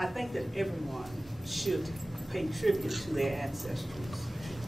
I think that everyone should pay tribute to their ancestors.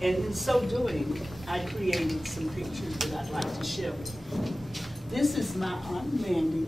And in so doing, I created some pictures that I'd like to share with you. This is my Aunt Mandy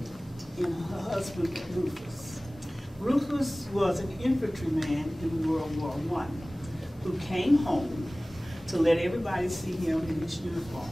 and her husband Rufus. Rufus was an infantryman in World War I who came home to let everybody see him in his uniform.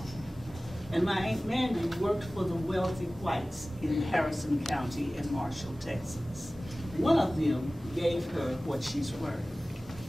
And my Aunt Mandy worked for the wealthy whites in Harrison County in Marshall, Texas. One of them gave her what she's wearing.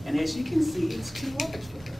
And as you can see, it's too large for her.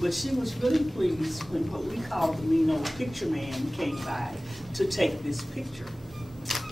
But she was really pleased when what we call the mean old picture man came by to take this picture.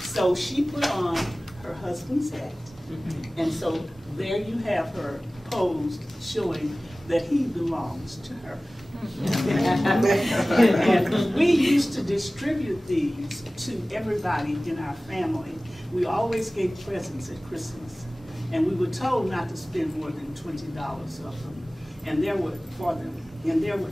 So she put on her husband's hat. Mm-hmm. And so there you have her posed showing that he belongs to her. Mm-hmm. and we used to distribute these to everybody in our family. We always gave presents at Christmas. And we were told not to spend more than twenty dollars of them. And there were, for them, and there were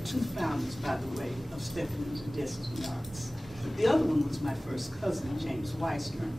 two founders, by the way, of Stepping into Destiny Arts. The other one was my first cousin, James Weissner,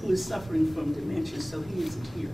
who is suffering from dementia, so he isn't here.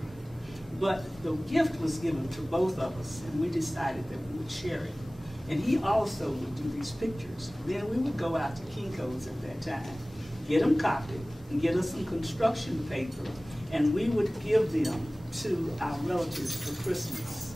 But the gift was given to both of us, and we decided that we would share it. And he also would do these pictures. Then we would go out to Kinko's at that time, get them copied, and get us some construction paper, and we would give them to our relatives for Christmas.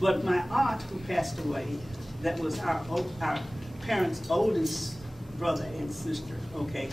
But my aunt, who passed away, that was our, our parents' oldest brother and sister, okay,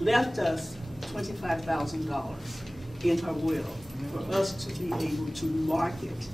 left us twenty-five thousand dollars in her will for us to be able to market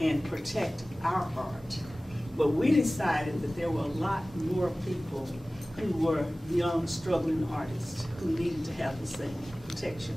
and protect our art. But we decided that there were a lot more people who were young, struggling artists who needed to have the same protection.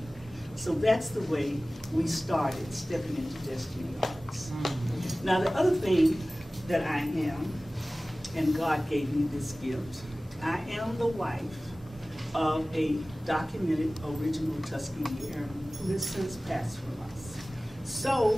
So that's the way we started stepping into Destiny Arts. Mm-hmm. Now, the other thing that I am, and God gave me this gift, I am the wife of a documented original Tuskegee Airman who has since passed from us. So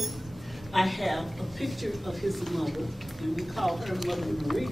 I have a picture of his mother, and we call her Mother Marie.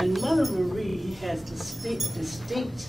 And Mother Marie has distinct, distinct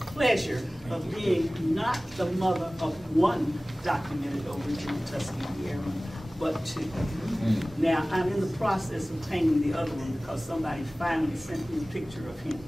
pleasure of being not the mother of one documented original Tuskegee Airman, but two. Hmm. Now, I'm in the process of painting the other one because somebody finally sent me a picture of him.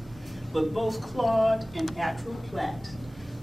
But both Claude and Atral Platte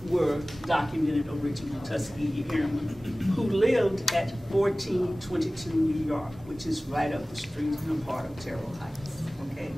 were documented original Tuskegee Airmen who lived at 1422 New York, which is right up the street in the part of Terrell Heights, okay?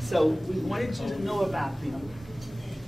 So we wanted you to know about them.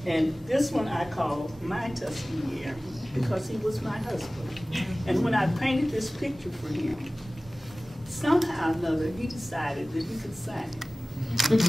And this one I call my Tuskegee Airman because he was my husband. And when I painted this picture for him, somehow or another, he decided that he could sign it. Which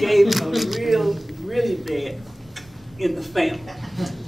gave him a really bad in the family.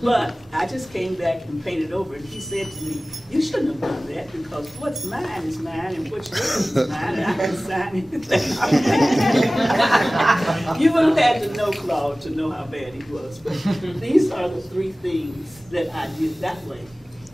But I just came back and painted over it. He said to me, you shouldn't have done that because what's mine is mine and what's yours is mine and I can sign anything. You would have had to know Claude to know how bad he was. But these are the three things that I did that way.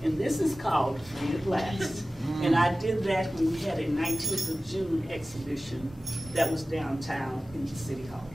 And this is called Free at Last. And I did that when we had a 19th of June exhibition that was downtown in the city hall,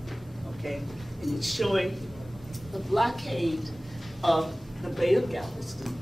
And it's showing the blockade of the Bay of Galveston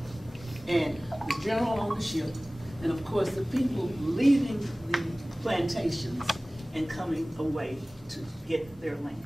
and the general on the ship, and of course, the people leaving the plantations and coming away to get their land.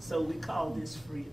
So we call this Free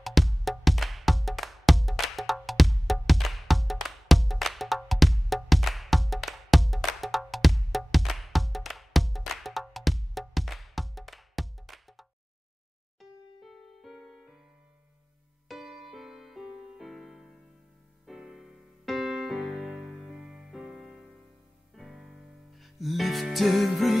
every